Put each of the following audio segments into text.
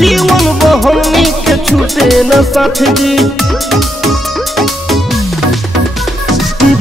जीवन बहनी के छूटे न साथ। जी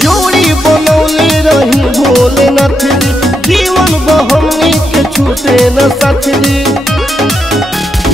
जोड़ी बनौले रही भोलेनाथ जी जीवन बहनी के छूटे न साथ। जी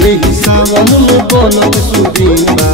यही सावन में बनल सुदीन बा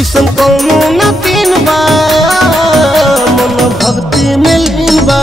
ऐसन कौनो न तीन बा मन भक्ति में लीन बा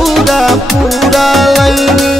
पूरा पूरा लाइन।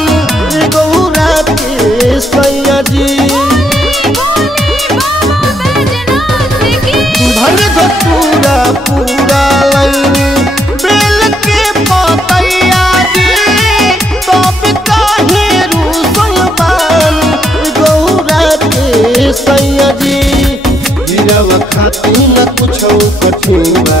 बा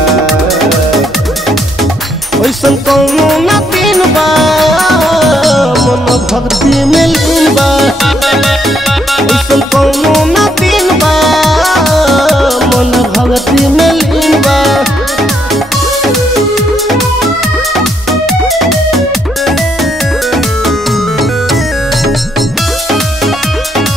ऐसन कौनो न बा मन भक्ति में बा।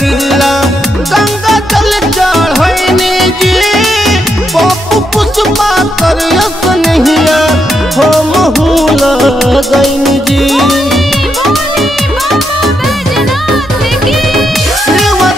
करिला गंगा जल चढ़ैने जी पप्पू पुष्पा कर नहिया हम हुल गैनी जी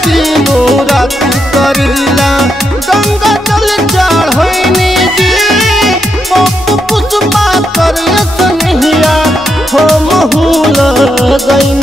तीनों राति करिला। गंगा जल चढ़ैने जी पप्पू पुष्पा कर नहिया हम हुल गैनी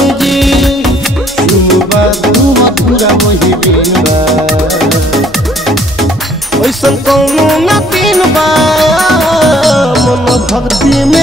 मन भक्ति में